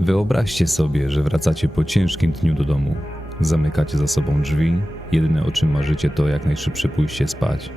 Wyobraźcie sobie, że wracacie po ciężkim dniu do domu. Zamykacie za sobą drzwi, jedyne o czym marzycie to jak najszybsze pójście spać.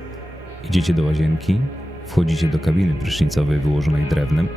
Idziecie do łazienki, wchodzicie do kabiny prysznicowej wyłożonej drewnem.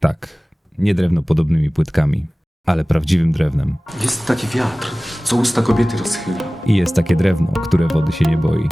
Tak, nie drewnopodobnymi płytkami, ale prawdziwym drewnem. Jest taki wiatr, co usta kobiety rozchyla. I jest takie drewno, które wody się nie boi.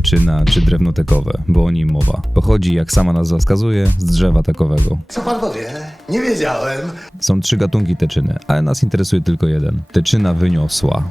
Tik, teczyna czy drewno tekowe, bo o nim mowa. Pochodzi, jak sama nazwa wskazuje, z drzewa tekowego. Co pan powie? Nie wiedziałem. Są trzy gatunki teczyny, ale nas interesuje tylko jeden. Teczyna wyniosła.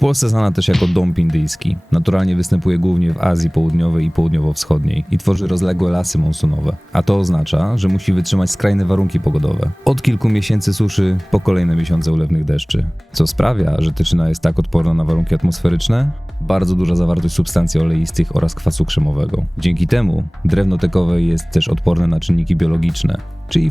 Polsce znana też jako dąb indyjski. Naturalnie występuje głównie w Azji Południowej i Południowo-Wschodniej i tworzy rozległe lasy monsunowe. A to oznacza, że musi wytrzymać skrajne warunki pogodowe. Od kilku miesięcy suszy po kolejne miesiące ulewnych deszczy. Co sprawia, że teczyna jest tak odporna na warunki atmosferyczne? Bardzo duża zawartość substancji oleistych oraz kwasu krzemowego. Dzięki temu drewno tekowe jest też odporne na czynniki biologiczne, czyli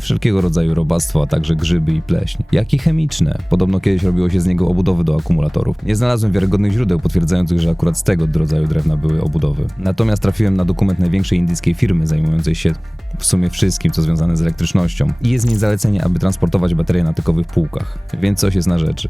wszelkiego rodzaju robactwo, a także grzyby i pleśń, jak i chemiczne. Podobno kiedyś robiło się z niego obudowy do akumulatorów. Nie znalazłem wiarygodnych źródeł potwierdzających, że akurat z tego rodzaju drewna były obudowy. Natomiast trafiłem na dokument największej indyjskiej firmy zajmującej się w sumie wszystkim, co związane z elektrycznością i jest w niej zalecenie, aby transportować baterie na tekowych półkach, więc coś jest na rzeczy.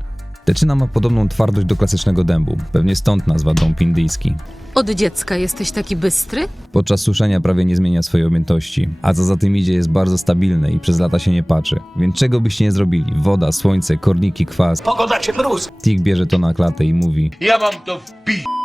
Teczyna ma podobną twardość do klasycznego dębu, pewnie stąd nazwa dąb indyjski. Od dziecka jesteś taki bystry? Podczas suszenia prawie nie zmienia swojej objętości, a co za tym idzie jest bardzo stabilne i przez lata się nie patrzy. Więc czego byście nie zrobili? Woda, słońce, korniki, kwas. Pogoda cię mróz. Tik bierze to na klatę i mówi Ja mam to w pi...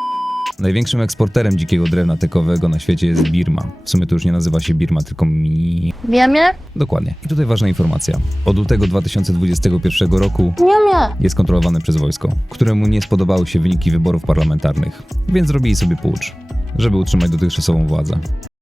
Największym eksporterem dzikiego drewna tekowego na świecie jest Birma. W sumie to już nie nazywa się Birma, tylko Mi... Miamie? Dokładnie. I tutaj ważna informacja. Od lutego 2021 roku Miamie. jest kontrolowane przez wojsko, któremu nie spodobały się wyniki wyborów parlamentarnych, więc zrobili sobie pucz, żeby utrzymać dotychczasową władzę.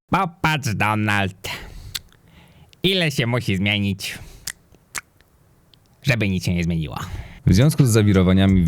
Popatrz, Donald. Ile się musi zmienić, żeby nic się nie zmieniło? W związku z zawirowaniami.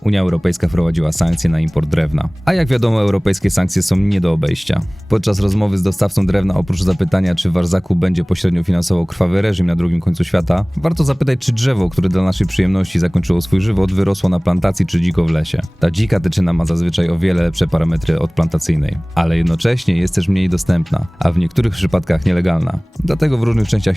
Unia Europejska wprowadziła sankcje na import drewna. A jak wiadomo, europejskie sankcje są nie do obejścia. Podczas rozmowy z dostawcą drewna, oprócz zapytania, czy wasz zakup będzie pośrednio finansował krwawy reżim na drugim końcu świata, warto zapytać, czy drzewo, które dla naszej przyjemności zakończyło swój żywot, wyrosło na plantacji czy dziko w lesie. Ta dzika teczyna ma zazwyczaj o wiele lepsze parametry od plantacyjnej, ale jednocześnie jest też mniej dostępna, a w niektórych przypadkach nielegalna. Dlatego w różnych częściach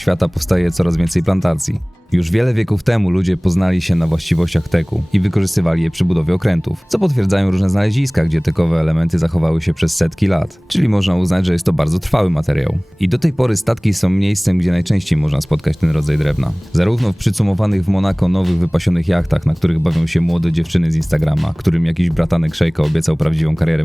świata powstaje coraz więcej plantacji. Już wiele wieków temu ludzie poznali się na właściwościach teku i wykorzystywali je przy budowie okrętów, co potwierdzają różne znaleziska, gdzie tekowe elementy zachowały się przez setki lat. Czyli można uznać, że jest to bardzo trwały materiał. I do tej pory statki są miejscem, gdzie najczęściej można spotkać ten rodzaj drewna. Zarówno w przycumowanych w Monako nowych wypasionych jachtach, na których bawią się młode dziewczyny z Instagrama, którym jakiś bratanek szejka obiecał prawdziwą karierę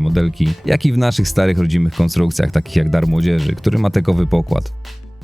modelki, jak i w naszych starych rodzimych konstrukcjach, takich jak Dar Młodzieży, który ma tekowy pokład.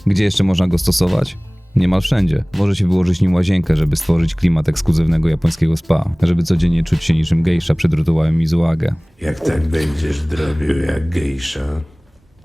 Gdzie jeszcze można go stosować? Niemal wszędzie. Może się wyłożyć nim łazienkę, żeby stworzyć klimat ekskluzywnego japońskiego spa, żeby codziennie czuć się niczym gejsza przed rytuałem Mizuage. Jak tak będziesz drobił jak gejsza,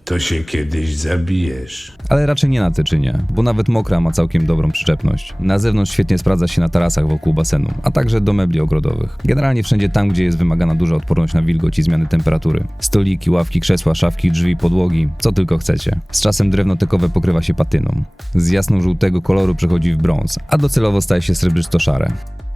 to się kiedyś zabijesz. Ale raczej nie na teczynie, bo nawet mokra ma całkiem dobrą przyczepność. Na zewnątrz świetnie sprawdza się na tarasach wokół basenu, a także do mebli ogrodowych. Generalnie wszędzie tam, gdzie jest wymagana duża odporność na wilgoć i zmiany temperatury. Stoliki, ławki, krzesła, szafki, drzwi, podłogi, co tylko chcecie. Z czasem drewno tekowe pokrywa się patyną. Z jasno-żółtego koloru przechodzi w brąz, a docelowo staje się srebrzysto-szare.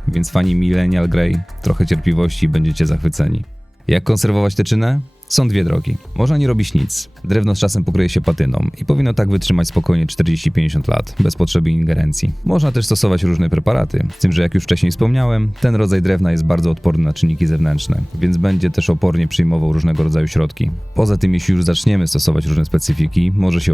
Więc fani Millennial Grey, trochę cierpliwości i będziecie zachwyceni. Jak konserwować teczynę? Są dwie drogi. Można nie robić nic. Drewno z czasem pokryje się patyną i powinno tak wytrzymać spokojnie 40-50 lat, bez potrzeby ingerencji. Można też stosować różne preparaty, z tym, że jak już wcześniej wspomniałem, ten rodzaj drewna jest bardzo odporny na czynniki zewnętrzne, więc będzie też opornie przyjmował różnego rodzaju środki. Poza tym, jeśli już zaczniemy stosować różne specyfiki, może się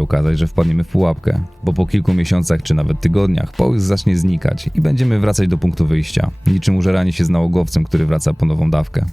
okazać, że wpadniemy w pułapkę, bo po kilku miesiącach czy nawet tygodniach połysk zacznie znikać i będziemy wracać do punktu wyjścia, niczym użeranie się z nałogowcem, który wraca po nową dawkę.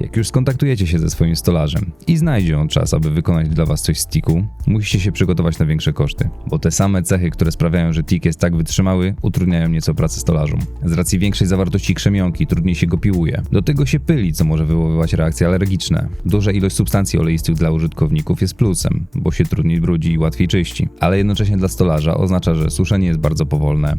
Jak już skontaktujecie się ze swoim stolarzem i znajdzie on czas, aby wykonać dla Was coś z tiku, musicie się przygotować na większe koszty, bo te same cechy, które sprawiają, że tik jest tak wytrzymały, utrudniają nieco pracę stolarzom. Z racji większej zawartości krzemionki trudniej się go piłuje. Do tego się pyli, co może wywoływać reakcje alergiczne. Duża ilość substancji oleistych dla użytkowników jest plusem, bo się trudniej brudzi i łatwiej czyści. Ale jednocześnie dla stolarza oznacza, że suszenie jest bardzo powolne,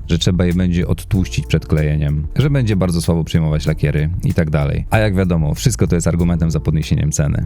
że trzeba je będzie odtłuścić przed klejeniem, że będzie bardzo słabo przyjmować lakiery i tak dalej. A jak wiadomo, wszystko to jest argumentem za podniesieniem ceny.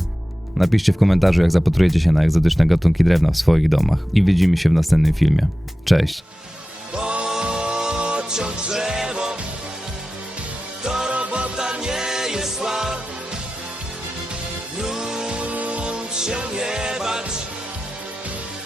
Napiszcie w komentarzu, jak zapatrujecie się na egzotyczne gatunki drewna w swoich domach i widzimy się w następnym filmie. Cześć!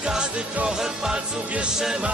Każdy trochę palców jeszcze ma.